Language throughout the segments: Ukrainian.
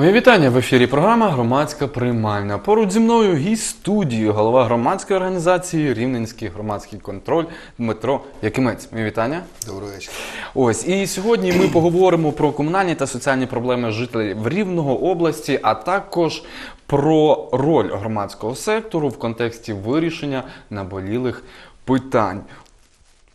Мої вітання в ефірі. Програма Громадська приймальна. Поруч зі мною гість студії, голова громадської організації Рівненський громадський контроль Дмитро Якимець. Мої вітання. Добрий вечір. Ось і сьогодні ми поговоримо про комунальні та соціальні проблеми жителів Рівного області, а також про роль громадського сектору в контексті вирішення наболілих питань.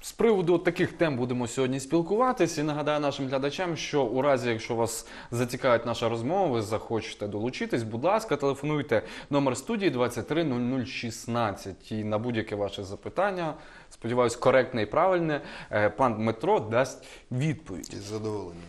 З приводу таких тем будемо сьогодні спілкуватися. І нагадаю нашим глядачам, що у разі, якщо вас зацікавить наша розмова, ви захочете долучитись, будь ласка, телефонуйте номер студії 230016. І на будь-яке ваше запитання, сподіваюсь, коректне і правильне, е, пан Дмитро дасть відповідь. Із задоволенням.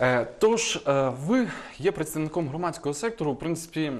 Е, Тож, е, ви є представником громадського сектору. В принципі,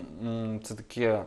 це таке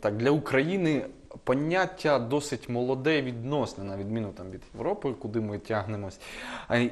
так, для України поняття досить молоде відносне, на відміну там від Європи, куди ми тягнемось.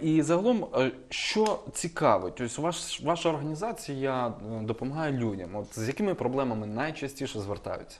І загалом, е, що цікавить, ось ваш, ваша організація е, допомагає людям. От з якими проблемами найчастіше звертаються?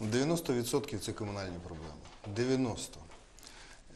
90% це комунальні проблеми. 90%.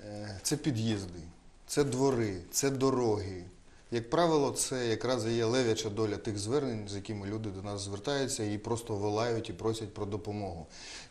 Е, Це під'їзди, це двори, це дороги. Як правило, це якраз є левяча доля тих звернень, з якими люди до нас звертаються і просто волають і просять про допомогу.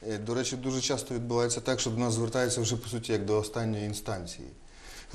Е, До речі, дуже часто відбувається так, що до нас звертаються вже по суті як до останньої інстанції.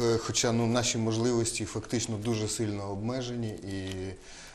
Е, Хоча ну, наші можливості фактично дуже сильно обмежені, і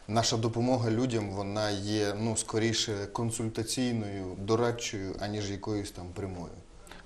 наша допомога людям вона є ну, скоріше консультаційною, дорадчою, аніж якоюсь там прямою.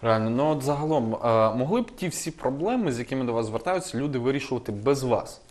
Реально, ну от загалом, могли б ті всі проблеми, з якими до вас звертаються, люди вирішувати без вас?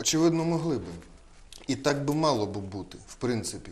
Очевидно, могли би. І так би мало би бути, в принципі.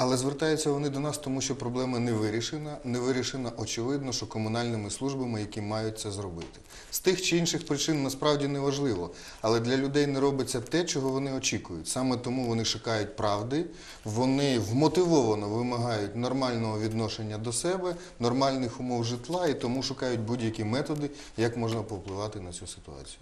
Але звертаються вони до нас, тому що проблема не вирішена. Не вирішена, очевидно, що комунальними службами, які мають це зробити. З тих чи інших причин насправді не важливо. Але для людей не робиться те, чого вони очікують. Саме тому вони шукають правди, вони вмотивовано вимагають нормального відношення до себе, нормальних умов житла і тому шукають будь-які методи, як можна повпливати на цю ситуацію.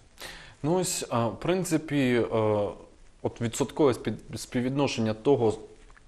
Ну ось, в принципі, е, от відсоткове спів- співвідношення того,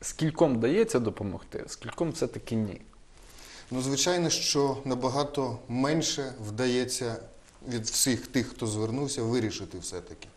скільком вдається допомогти, скільком все-таки ні. Ну, звичайно, що набагато менше вдається від всіх тих, хто звернувся, вирішити все-таки.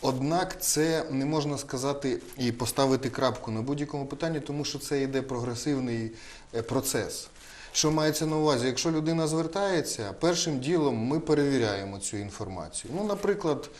Однак це не можна сказати і поставити крапку на будь-якому питанні, тому що це йде прогресивний е, процес. Що мається на увазі? Якщо людина звертається, першим ділом ми перевіряємо цю інформацію. Ну, наприклад,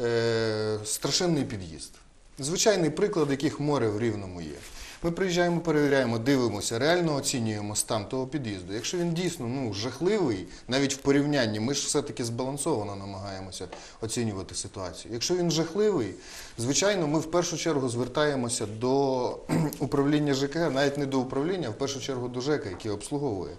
е- страшенний під'їзд. Звичайний приклад, яких море в Рівному є. Ми приїжджаємо, перевіряємо, дивимося, реально оцінюємо стан того під'їзду. Якщо він дійсно ну, жахливий, навіть в порівнянні, ми ж все-таки збалансовано намагаємося оцінювати ситуацію. Якщо він жахливий, звичайно, ми в першу чергу звертаємося до управління ЖКГ, навіть не до управління, а в першу чергу до ЖЕКа, який обслуговує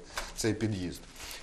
цей під'їзд.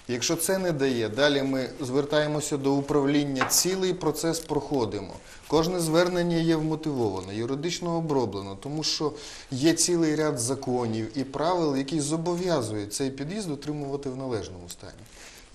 Якщо це не дає, далі ми звертаємося до управління, цілий процес проходимо. Кожне звернення є вмотивоване, юридично оброблено, тому що є цілий ряд законів і правил, які зобов'язують цей під'їзд утримувати в належному стані.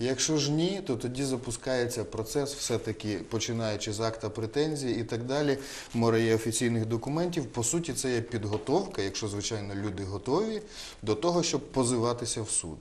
Якщо ж ні, то тоді запускається процес, все-таки починаючи з акта претензії і так далі. Море офіційних документів. По суті, це є підготовка, якщо звичайно люди готові, до того, щоб позиватися в суд.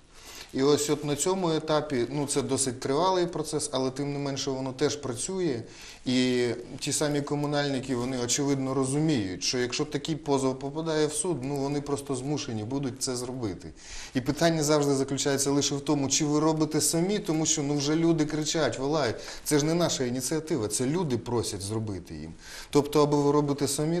І ось от на цьому етапі, ну це досить тривалий процес, але тим не менше воно теж працює. І ті самі комунальники, вони очевидно розуміють, що якщо такий позов попадає в суд, ну вони просто змушені будуть це зробити. І питання завжди заключається лише в тому, чи ви робите самі, тому що ну вже люди кричать, волають. Це ж не наша ініціатива, це люди просять зробити їм. Тобто, або ви робите самі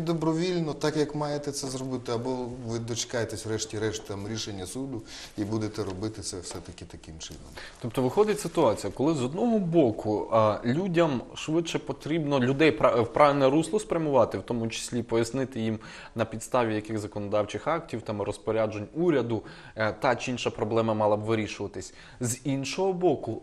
добровільно, так як маєте це зробити, або ви дочекаєтесь, врешті-решт там рішення суду і будете робити це все-таки таким чином. Тобто виходить ситуація, коли з одного боку людям швидше потрібно людей в правильне русло спрямувати, в тому числі пояснити їм на підставі яких законодавчих актів, там розпоряджень уряду е, та чи інша проблема мала б вирішуватись. З іншого боку,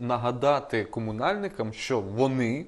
нагадати комунальникам, що вони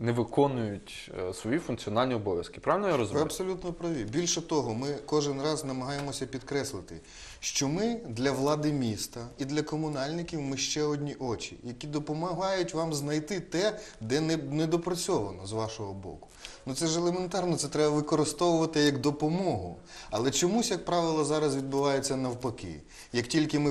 не виконують е, свої функціональні обов'язки. Правильно я розумію? Ви абсолютно праві. Більше того, ми кожен раз намагаємося підкреслити, що ми для влади міста і для комунальників ми ще одні очі, які допомагають вам знайти те, де не недопрацьовано з вашого боку. Ну це ж елементарно, це треба використовувати як допомогу. Але чомусь, як правило, зараз відбувається навпаки. Як тільки ми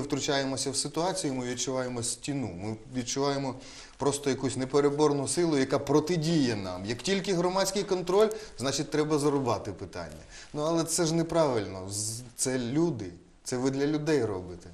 втручаємося в ситуацію, ми відчуваємо стіну, ми відчуваємо просто якусь непереборну силу, яка протидіє нам. Як тільки громадський контроль, значить треба зарубати питання. Ну але це ж неправильно. Це люди. Це ви для людей робите.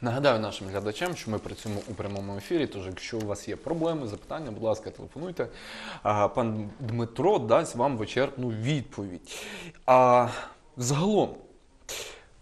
Нагадаю нашим глядачам, що ми працюємо у прямому ефірі. Тож, якщо у вас є проблеми, запитання, будь ласка, телефонуйте. А, Пан Дмитро дасть вам вичерпну відповідь. А загалом,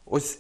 ось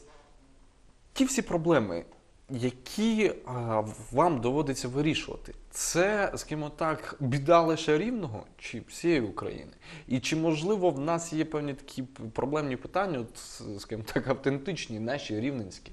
ті всі проблеми, які а, вам доводиться вирішувати, це, скажімо так, біда лише рівного чи всієї України? І чи можливо в нас є певні такі проблемні питання, от, скажімо так, автентичні, наші рівненські?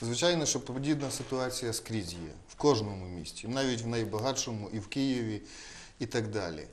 Звичайно, що подібна ситуація скрізь є в кожному місті, навіть в найбагатшому, і в Києві, і так далі.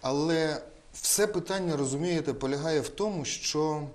Але все питання, розумієте, полягає в тому, що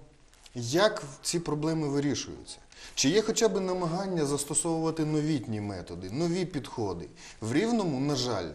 як ці проблеми вирішуються. Чи є хоча б намагання застосовувати новітні методи, нові підходи? В Рівному, на жаль,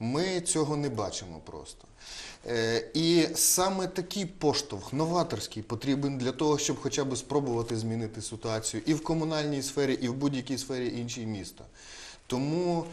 ми цього не бачимо просто. Е, І саме такий поштовх, новаторський, потрібен для того, щоб хоча б спробувати змінити ситуацію і в комунальній сфері, і в будь-якій сфері іншій міста. Тому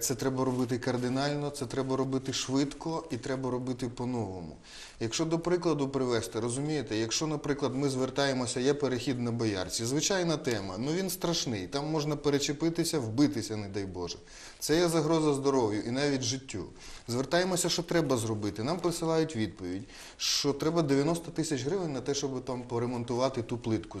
це треба робити кардинально, це треба робити швидко і треба робити по-новому. Якщо до прикладу привести, розумієте, якщо, наприклад, ми звертаємося, є перехід на боярці, звичайна тема, ну він страшний, там можна перечепитися, вбитися, не дай Боже. Це є загроза здоров'ю і навіть життю. Звертаємося, що треба зробити. Нам присилають відповідь, що треба 90 тисяч гривень на те, щоб там поремонтувати ту плитку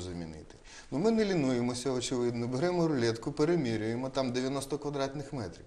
замінити. Ну ми не лінуємося, очевидно, беремо рулетку, перемірюємо там 90 квадратних метрів.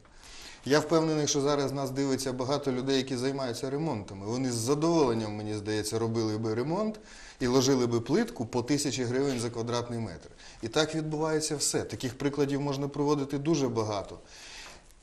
Я впевнений, що зараз нас дивиться багато людей, які займаються ремонтами. Вони з задоволенням, мені здається, робили би ремонт і ложили би плитку по тисячі гривень за квадратний метр. І так відбувається все. Таких прикладів можна проводити дуже багато.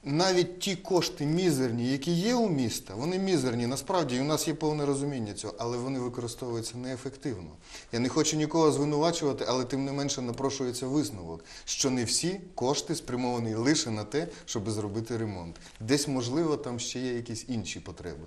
Навіть ті кошти мізерні, які є у міста, вони мізерні. Насправді і у нас є повне розуміння цього, але вони використовуються неефективно. Я не хочу нікого звинувачувати, але тим не менше напрошується висновок, що не всі кошти спрямовані лише на те, щоб зробити ремонт. Десь, можливо, там ще є якісь інші потреби.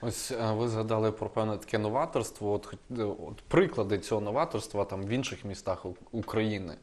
Ось е, ви згадали про певне таке новаторство. От, е, от приклади цього новаторства там в інших містах України.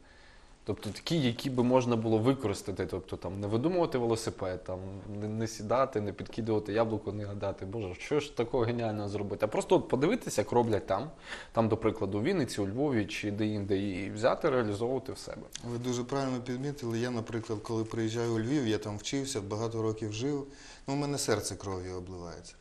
Тобто такі, які би можна було використати, тобто там не видумувати велосипед, там не, не сідати, не підкидувати яблуко, не гадати, боже, що ж такого геніального зробити? А просто от подивитися, як роблять там, там, до прикладу, у Вінниці, у Львові чи де-інде, і взяти, реалізовувати в себе. Ви дуже правильно підмітили. Я, наприклад, коли приїжджаю у Львів, я там вчився, багато років жив. Ну, у мене серце кров'ю обливається.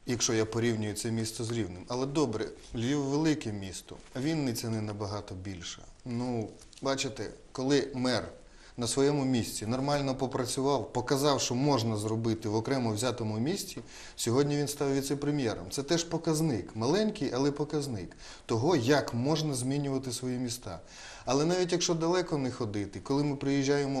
Якщо я порівнюю це місто з Рівнем. Але добре, Львів велике місто, а Вінниця не набагато більша. Ну, бачите, коли мер на своєму місці нормально попрацював, показав, що можна зробити в окремо взятому місті, сьогодні він став віце-прем'єром. Це теж показник, маленький, але показник того, як можна змінювати свої міста. Але навіть якщо далеко не ходити, коли ми приїжджаємо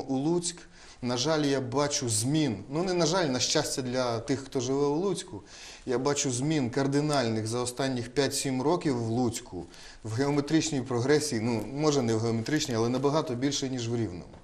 у Луцьк, на жаль, я бачу змін. Ну не на жаль, на щастя для тих, хто живе у Луцьку. Я бачу змін кардинальних за останніх 5-7 років в Луцьку в геометричній прогресії. Ну може не в геометричній, але набагато більше ніж в Рівному.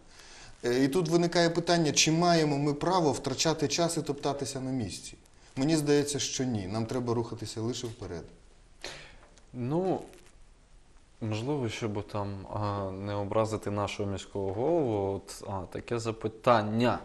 Е, І тут виникає питання, чи маємо ми право втрачати час і топтатися на місці? Мені здається, що ні. Нам треба рухатися лише вперед. Ну, можливо, щоб там а, не образити нашого міського голову, от, а, таке запитання.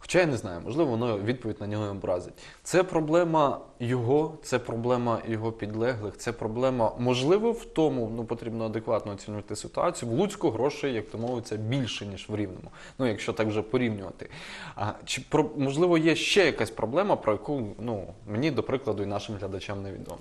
Хоча я не знаю, можливо, воно відповідь на нього і образить. Це проблема його, це проблема його підлеглих, це проблема, можливо, в тому, ну потрібно адекватно оцінювати ситуацію. В Луцьку грошей, як то мовиться, більше, ніж в Рівному. Ну, якщо так вже порівнювати. А чи про можливо є ще якась проблема, про яку ну мені, до прикладу, і нашим глядачам невідомо?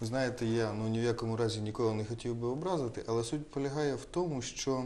Ви знаєте, я ну, ні в якому разі нікого не хотів би образити, але суть полягає в тому, що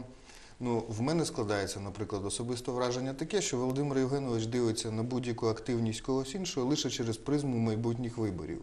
ну, в мене складається, наприклад, особисто враження таке, що Володимир Євгенович дивиться на будь-яку активність когось іншого лише через призму майбутніх виборів.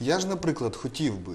Я ж, наприклад, хотів би,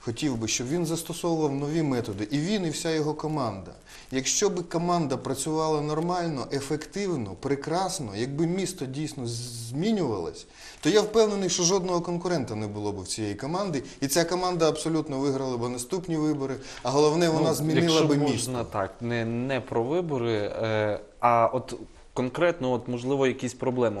хотів би, щоб він застосовував нові методи, і він, і вся його команда. Якщо би команда працювала нормально, ефективно, прекрасно, якби місто дійсно змінювалось, то я впевнений, що жодного конкурента не було б в цієї команди, і ця команда абсолютно виграла б наступні вибори, а головне, вона Ну, змінила якщо би можна місто. так, не, не про вибори, е, а от конкретно, от, можливо, якісь проблеми.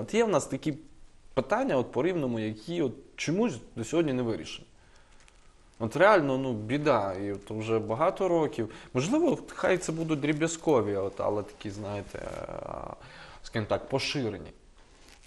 От є в нас такі питання от, по рівному, які от, чомусь до сьогодні не вирішені. От реально, ну, біда, і от вже багато років. Можливо, хай це будуть дріб'язкові, от, але такі, знаєте, е, скажімо так, поширені.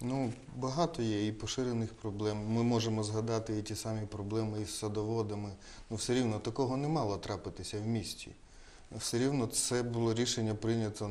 Ну, багато є і поширених проблем. Ми можемо згадати і ті самі проблеми із садоводами. Ну, все рівно такого не мало трапитися в місті. Все рівно це було рішення прийнято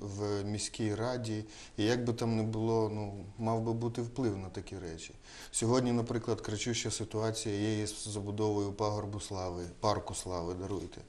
в міській раді, і як би там не було, ну, мав би бути вплив на такі речі. Сьогодні, наприклад, кричуща ситуація є із забудовою пагорбу слави, парку слави, даруйте.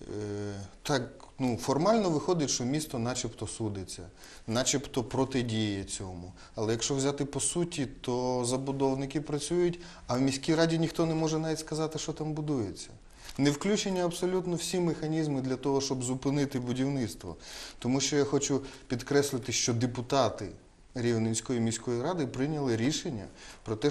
Е, Так, ну, формально виходить, що місто начебто судиться, начебто протидіє цьому. Але якщо взяти по суті, то забудовники працюють, а в міській раді ніхто не може навіть сказати, що там будується. Не включені абсолютно всі механізми для того, щоб зупинити будівництво. Тому що я хочу підкреслити, що депутати Рівненської міської ради прийняли рішення про те,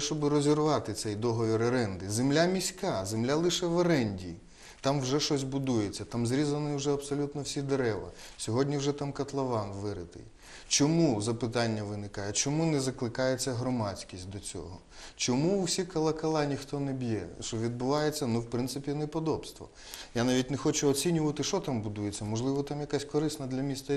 щоб розірвати цей договір оренди. Земля міська, земля лише в оренді. Там вже щось будується, там зрізані вже абсолютно всі дерева. Сьогодні вже там котлован виритий. Чому запитання виникає? Чому не закликається громадськість до цього? Чому усі колокола ніхто не б'є? Що відбувається, ну, в принципі, неподобство. Я навіть не хочу оцінювати, що там будується. Можливо, там якась корисна для міста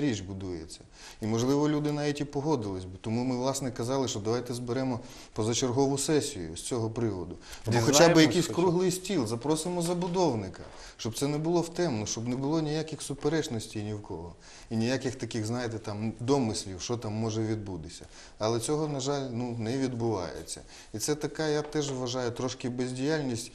річ будується. І, можливо, люди навіть і погодились би. Тому ми, власне, казали, що давайте зберемо позачергову сесію з цього приводу. Або хоча б якийсь круглий стіл, запросимо забудовника, щоб це не було втемно, щоб не було ніяких суперечностей ні в кого. І ніяких таких, знаєте, там домислів, що там може відбутися. Але цього, на жаль, ну, не відбувається. І це така, я теж вважаю, трошки бездіяльність.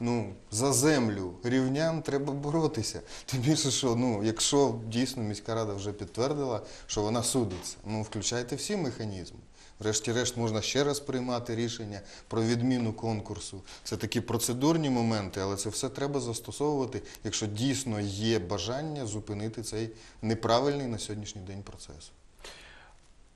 Ну, за землю рівнян треба боротися. Тим більше, що ну, якщо дійсно міська рада вже підтвердила, що вона судиться, ну включайте всі механізми. Врешті-решт можна ще раз приймати рішення про відміну конкурсу. Це такі процедурні моменти, але це все треба застосовувати, якщо дійсно є бажання зупинити цей неправильний на сьогоднішній день процес.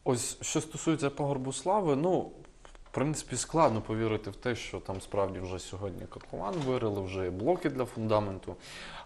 Ось що стосується пагорбу слави, ну в принципі складно повірити в те, що там справді вже сьогодні котлован вирили, вже є блоки для фундаменту.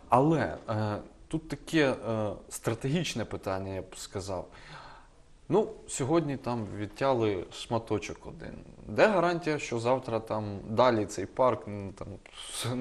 Але е, тут таке е, стратегічне питання, я б сказав. Ну, сьогодні там відтяли шматочок один. Де гарантія, що завтра там далі цей парк ну, там,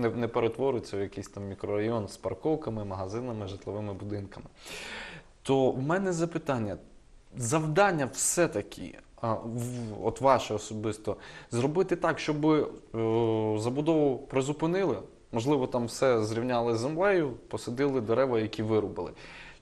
не, не перетвориться в якийсь там мікрорайон з парковками, магазинами, житловими будинками? То в мене запитання: завдання все-таки, от ваше особисто, зробити так, щоб е, забудову призупинили, можливо, там все зрівняли з землею, посадили дерева, які вирубили.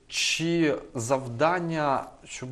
Чи завдання, щоб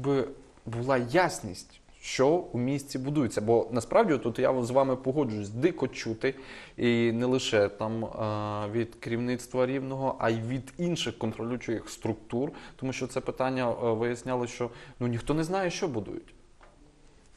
була ясність, що у місті будується? Бо насправді тут я з вами погоджуюсь, дико чути, і не лише там е, від керівництва рівного, а й від інших контролюючих структур, тому що це питання е, виясняло, що ну ніхто не знає, що будують.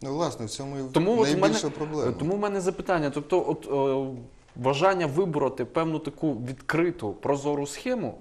Ну, власне, в цьому Тому найбільша мене, проблема. Тому в мене запитання. Тобто, от е, бажання вибороти певну таку відкриту прозору схему,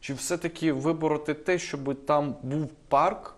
чи все-таки вибороти те, щоб там був парк,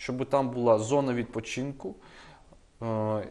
щоб там була зона відпочинку, е,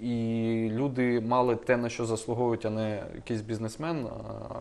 і люди мали те, на що заслуговують, а не якийсь бізнесмен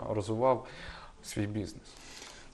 розвивав свій бізнес.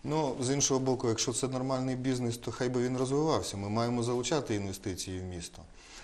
Ну, з іншого боку, якщо це нормальний бізнес, то хай би він розвивався. Ми маємо залучати інвестиції в місто.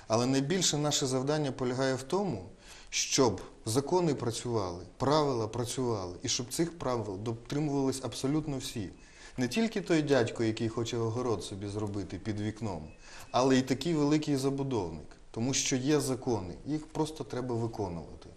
Але найбільше наше завдання полягає в тому, щоб закони працювали, правила працювали, і щоб цих правил дотримувались абсолютно всі. Не тільки той дядько, який хоче огород собі зробити під вікном, але й такий великий забудовник. Тому що є закони, їх просто треба виконувати.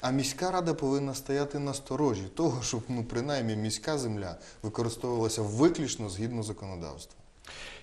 А міська рада повинна стояти на сторожі того, щоб ну, принаймні міська земля використовувалася виключно згідно законодавства.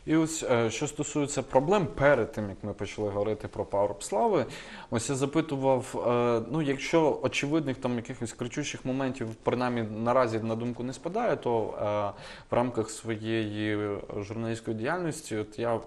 І ось е, що стосується проблем перед тим, як ми почали говорити про Power Слави, ось я запитував: е, ну, якщо очевидних там якихось кричущих моментів, принаймні наразі на думку не спадає, то е, в рамках своєї журналістської діяльності от я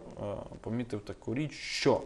помітив таку річ, що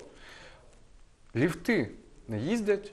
ліфти не їздять.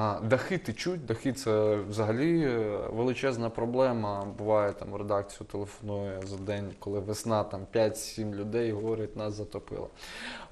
А, дахи течуть, дахи це взагалі е, величезна проблема. Буває там редакцію телефонує за день, коли весна, там 5-7 людей говорять, нас затопило.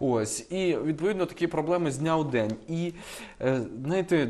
Ось. І відповідно такі проблеми з дня у день. І е, знаєте,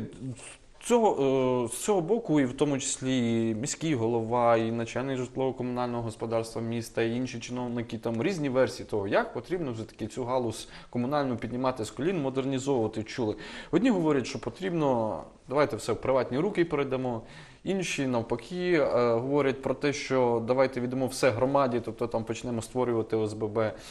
цього, е, з цього боку, і в тому числі і міський голова, і начальник житлово-комунального господарства міста, і інші чиновники, там різні версії того, як потрібно вже таки цю галузь комунальну піднімати з колін, модернізовувати чули. Одні говорять, що потрібно, давайте все в приватні руки передамо. Інші навпаки е, говорять про те, що давайте віддамо все громаді, тобто там почнемо створювати ОСББ.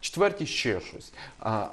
Четверті ще щось. А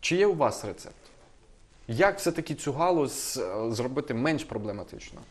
Чи є у вас рецепт? Як все-таки цю галузь е, зробити менш проблематичною?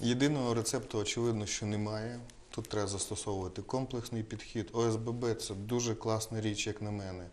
Єдиного рецепту, очевидно, що немає. Тут треба застосовувати комплексний підхід. ОСББ це дуже класна річ, як на мене.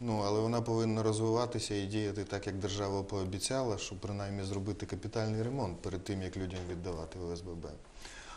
Ну, але вона повинна розвиватися і діяти так, як держава пообіцяла, щоб принаймні зробити капітальний ремонт перед тим, як людям віддавати ОСББ.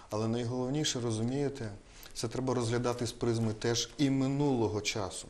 Але найголовніше, розумієте, це треба розглядати з призми теж і минулого часу.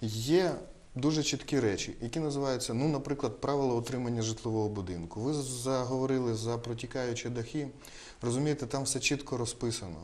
Є дуже чіткі речі, які називаються, ну, наприклад, правила утримання житлового будинку. Ви заговорили за протікаючі дахи. Розумієте, там все чітко розписано.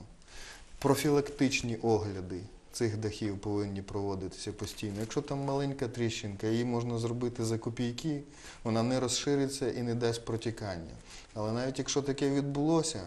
Профілактичні огляди цих дахів повинні проводитися постійно. Якщо там маленька тріщинка, її можна зробити за копійки, вона не розшириться і не дасть протікання. Але навіть якщо таке відбулося,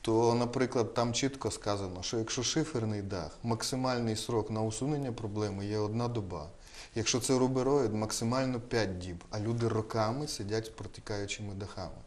то, наприклад, там чітко сказано, що якщо шиферний дах, максимальний срок на усунення проблеми є одна доба. Якщо це рубероїд, максимально 5 діб, а люди роками сидять з протікаючими дахами.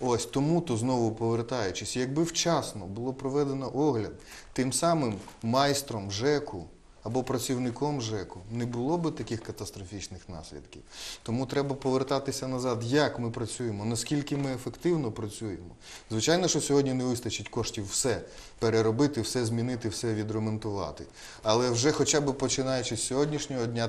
Ось тому то знову повертаючись, якби вчасно було проведено огляд, тим самим майстром ЖЕКу або працівником ЖЕКу не було би таких катастрофічних наслідків. Тому треба повертатися назад, як ми працюємо, наскільки ми ефективно працюємо. Звичайно, що сьогодні не вистачить коштів все переробити, все змінити, все відремонтувати. Але вже хоча б починаючи з сьогоднішнього дня,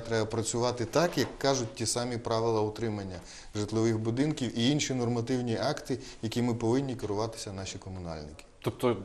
треба працювати так, як кажуть ті самі правила утримання житлових будинків і інші нормативні акти, які ми повинні керуватися наші комунальники. Тобто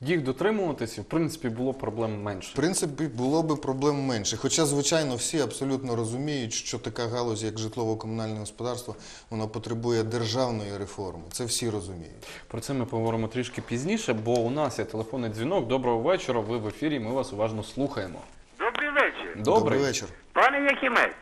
їх дотримуватися, в принципі, було проблем менше. В принципі, було би проблем менше. Хоча, звичайно, всі абсолютно розуміють, що така галузь, як житлово-комунальне господарство, вона потребує державної реформи. Це всі розуміють. Про це ми поговоримо трішки пізніше, бо у нас є телефонний дзвінок. Доброго вечора. Ви в ефірі. Ми вас уважно слухаємо. Добрий вечір. Добрий. вечір. Пане Якимець,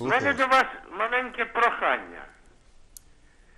в мене до вас маленьке прохання.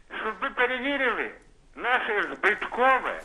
Щоб ви перевірили наше збиткове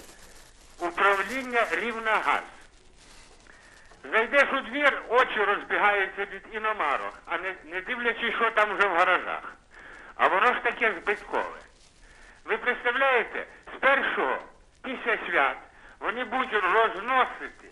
управління Рівнагаз. Зайдеш у двір, очі розбігаються від іномарок, а не, не дивлячись, що там вже в гаражах. А воно ж таке збиткове. Ви представляєте, з першого після свят вони будуть розносити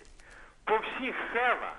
по всіх селах,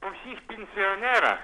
по всіх пенсіонерах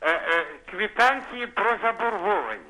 е, е, квитанції про заборгованість.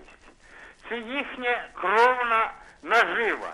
Це їхня кровна нажива.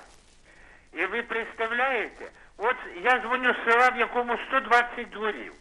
І ви представляєте, от я дзвоню з села, в якому 120 дворів.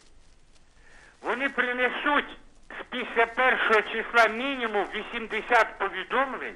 Вони принесуть після першого числа мінімум 80 повідомлень,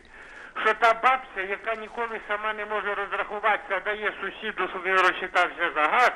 що та бабця, яка ніколи сама не може розрахуватися, дає сусіду, щоб він розчитався за газ,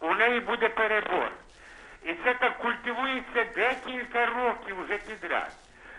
у неї буде перебор. І це так культивується декілька років вже підряд.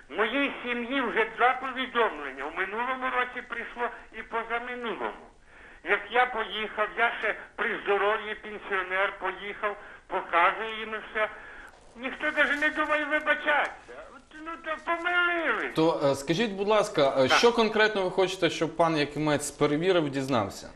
Моїй сім'ї вже два повідомлення. У минулому році прийшло і позаминулому. Як я поїхав, я ще при здоров'ї пенсіонер поїхав, показую їм і все. Ніхто навіть не думає вибачатися. Ну то помилились. То е, скажіть, будь ласка, е, що конкретно ви хочете, щоб пан Якимець перевірив, дізнався?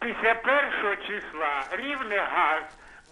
Після першого числа рівне газ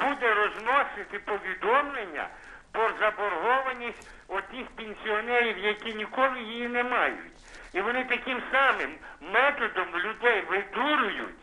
буде розносити повідомлення про заборгованість отих пенсіонерів, які ніколи її не мають. І вони таким самим методом людей видурюють.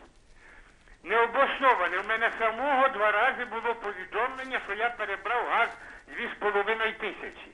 Необосноване. У мене самого два рази було повідомлення, що я перебрав газ 2,5 тисячі.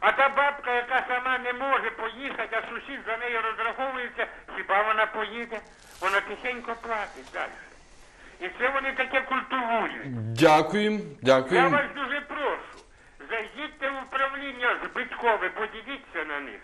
А та бабка, яка сама не може поїхати, а сусід за нею розраховується, хіба вона поїде? Вона тихенько платить далі. І це вони таке культивують. Дякуємо, Я вас дуже прошу, зайдіть в управління збиткове, подивіться на них.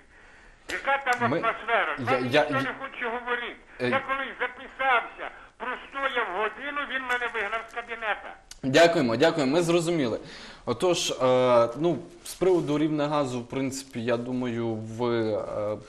Яка там Ми- атмосфера? Я- я- ніхто я- не хоче говорити. Е, Я колись записався, простояв годину, він мене вигнав з кабінета. Дякуємо, дякуємо. Ми зрозуміли. Отож, е, ну, з приводу рівня газу, в принципі, я думаю, ви е,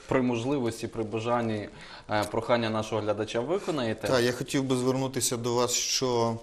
при можливості, при бажанні е, прохання нашого глядача виконаєте. Так, я хотів би звернутися до вас, що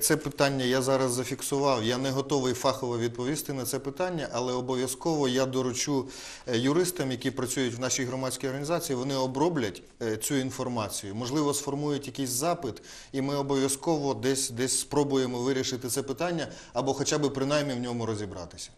це питання я зараз зафіксував. Я не готовий фахово відповісти на це питання, але обов'язково я доручу юристам, які працюють в нашій громадській організації, вони оброблять цю інформацію. Можливо, сформують якийсь запит, і ми обов'язково десь десь спробуємо вирішити це питання, або хоча б принаймні в ньому розібратися.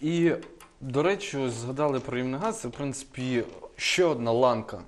І, до речі, згадали про рівний газ. Це, в принципі, ще одна ланка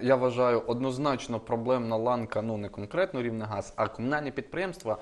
я вважаю, однозначно проблемна ланка, ну не конкретно Рівнегаз, а комунальні підприємства,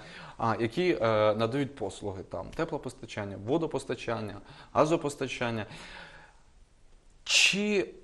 які е, надають послуги там теплопостачання, водопостачання, газопостачання. Чи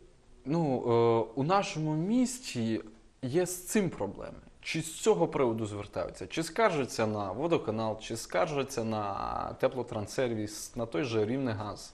ну, е, у нашому місті є з цим проблеми? Чи з цього приводу звертаються? Чи скаржаться на водоканал, чи скаржаться на теплотранссервіс, на той же Рівнегаз?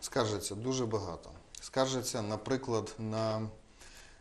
Скаржаться дуже багато. Скаржаться, наприклад, на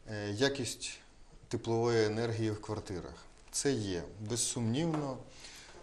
е, якість теплової енергії в квартирах. Це є безсумнівно,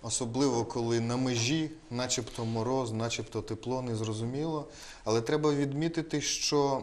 особливо коли на межі, начебто мороз, начебто тепло, незрозуміло. Але треба відмітити, що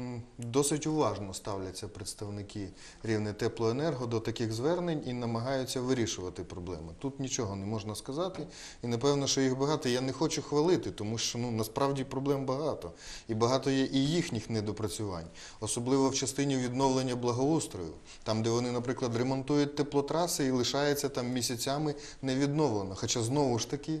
досить уважно ставляться представники рівне теплоенерго до таких звернень і намагаються вирішувати проблеми. Тут нічого не можна сказати, і напевно, що їх багато. Я не хочу хвалити, тому що ну насправді проблем багато, і багато є і їхніх недопрацювань, особливо в частині відновлення благоустрою, там, де вони, наприклад, ремонтують теплотраси і лишається там місяцями невідновлено. Хоча знову ж таки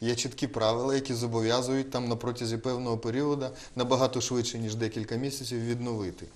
є чіткі правила, які зобов'язують там на протязі певного періоду набагато швидше ніж декілька місяців відновити.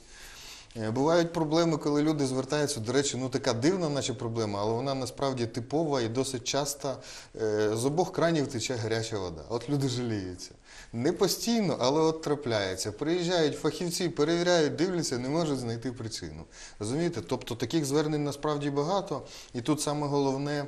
Е, Бувають проблеми, коли люди звертаються, до речі, ну така дивна, наче проблема, але вона насправді типова і досить часто е, з обох кранів тече гаряча вода. От люди жаліються. Не постійно, але от трапляється. Приїжджають фахівці, перевіряють, дивляться, не можуть знайти причину. Розумієте? Тобто таких звернень насправді багато, і тут саме головне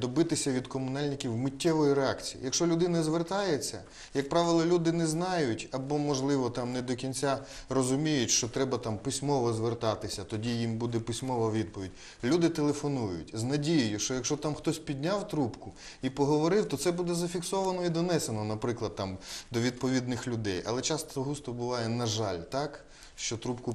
добитися від комунальників миттєвої реакції. Якщо людина звертається, як правило, люди не знають або, можливо, там не до кінця розуміють, що треба там письмово звертатися, тоді їм буде письмова відповідь. Люди телефонують з надією, що якщо там хтось підняв трубку і поговорив, то це буде зафіксовано і донесено, наприклад, там до відповідних людей. Але часто густо буває, на жаль, так. Що трубку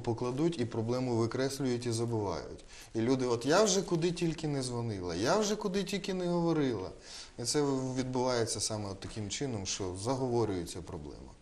покладуть і проблему викреслюють і забувають. І люди, от я вже куди тільки не дзвонила, я вже куди тільки не говорила. І це відбувається саме от таким чином, що заговорюється проблема.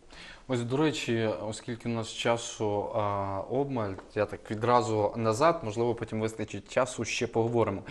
Ось, до речі, оскільки у нас часу а, обмаль, я так відразу назад, можливо, потім вистачить часу, ще поговоримо.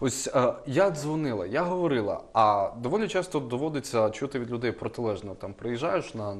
Ось а, я дзвонила, я говорила, а доволі часто доводиться чути від людей протилежно. Там приїжджаєш на,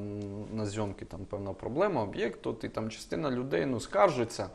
на зйомки, там певна проблема, об'єкт, ти там частина людей ну, скаржиться.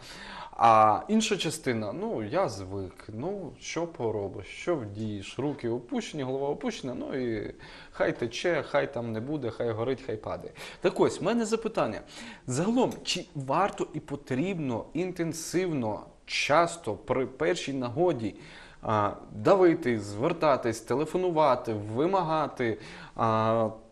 А інша частина, ну я звик, ну що поробиш, що вдієш, руки опущені, голова опущена, ну і хай тече, хай там не буде, хай горить, хай падає. Так ось, в мене запитання. Загалом, чи варто і потрібно інтенсивно, часто при першій нагоді а, давити, звертатись, телефонувати, вимагати. А,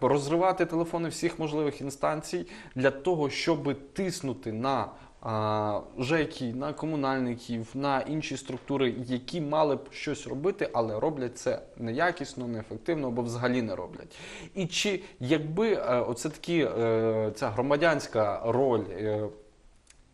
розривати телефони всіх можливих інстанцій для того, щоб тиснути на а, ЖЕКи, на комунальників, на інші структури, які мали б щось робити, але роблять це неякісно, неефективно або взагалі не роблять. І чи якби е, оце такі е, ця громадянська роль. е,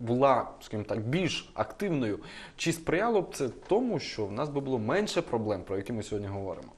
була, скажімо так, більш активною, чи сприяло б це тому, що в нас би було менше проблем, про які ми сьогодні говоримо?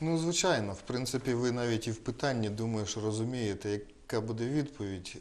Ну, звичайно, в принципі, ви навіть і в питанні, думаю, що розумієте, яка буде відповідь.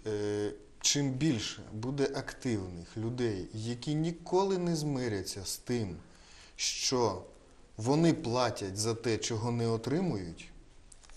Чим більше буде активних людей, які ніколи не змиряться з тим, що вони платять за те, чого не отримують,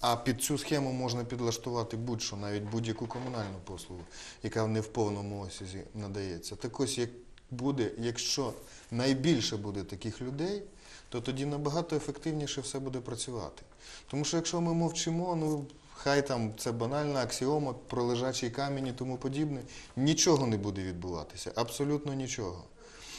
а під цю схему можна підлаштувати будь-що, навіть будь-яку комунальну послугу, яка не в повному осязі надається. Так ось, як буде, якщо найбільше буде таких людей, то тоді набагато ефективніше все буде працювати. Тому що якщо ми мовчимо, ну хай там це банальна аксіома про лежачий камінь і тому подібне, нічого не буде відбуватися, абсолютно нічого.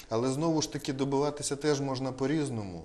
Але знову ж таки добиватися теж можна по-різному.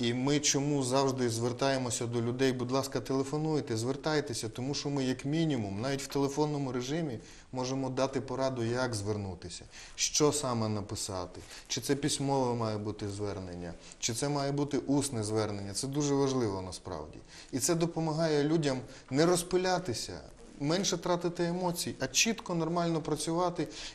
І ми чому завжди звертаємося до людей, будь ласка, телефонуйте, звертайтеся, тому що ми, як мінімум, навіть в телефонному режимі можемо дати пораду, як звернутися, що саме написати, чи це письмове має бути звернення, чи це має бути усне звернення. Це дуже важливо насправді. І це допомагає людям не розпилятися. Менше тратити емоцій, а чітко, нормально працювати,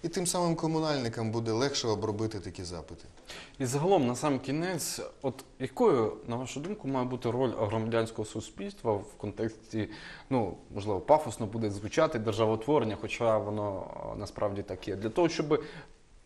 і тим самим комунальникам буде легше обробити такі запити. І загалом, на сам кінець, от якою, на вашу думку, має бути роль громадянського суспільства в контексті, ну, можливо, пафосно буде звучати державотворення, хоча воно е, насправді так є, для того, щоб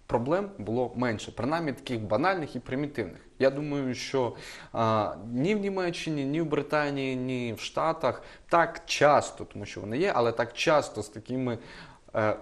проблем було менше, принаймні таких банальних і примітивних. Я думаю, що а, ні в Німеччині, ні в Британії, ні в Штатах так часто, тому що вони є, але так часто з такими е,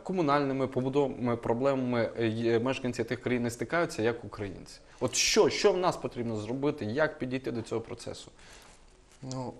комунальними побудовими проблемами е, мешканці тих країн не стикаються, як українці. От що, що в нас потрібно зробити, як підійти до цього процесу? Ну,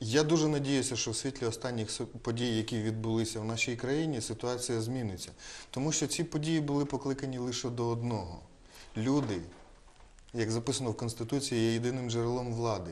я дуже надіюся, що в світлі останніх подій, які відбулися в нашій країні, ситуація зміниться. Тому що ці події були покликані лише до одного. Люди, як записано в Конституції, є єдиним джерелом влади.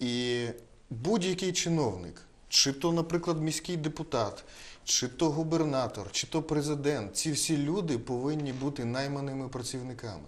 І будь-який чиновник, чи то, наприклад, міський депутат, чи то губернатор, чи то президент, ці всі люди повинні бути найманими працівниками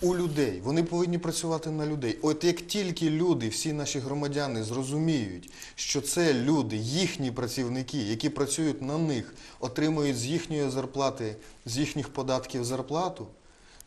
у людей. Вони повинні працювати на людей. От як тільки люди, всі наші громадяни зрозуміють, що це люди, їхні працівники, які працюють на них, отримують з їхньої зарплати, з їхніх податків зарплату,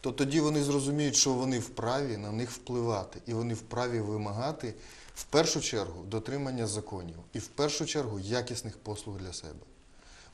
то тоді вони зрозуміють, що вони вправі на них впливати, і вони вправі вимагати в першу чергу дотримання законів і в першу чергу якісних послуг для себе.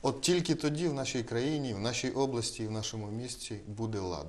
От тільки тоді в нашій країні, в нашій області, в нашому місті буде лад.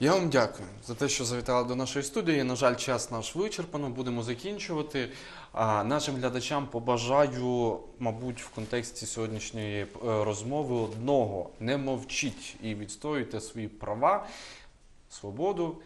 Я вам дякую за те, що завітали до нашої студії. На жаль, час наш вичерпано. Будемо закінчувати. А нашим глядачам побажаю, мабуть, в контексті сьогоднішньої е, розмови одного: не мовчіть і відстоюйте свої права, свободу.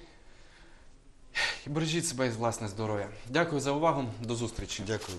І бережіть себе і власне здоров'я. Дякую за увагу. До зустрічі. Дякую.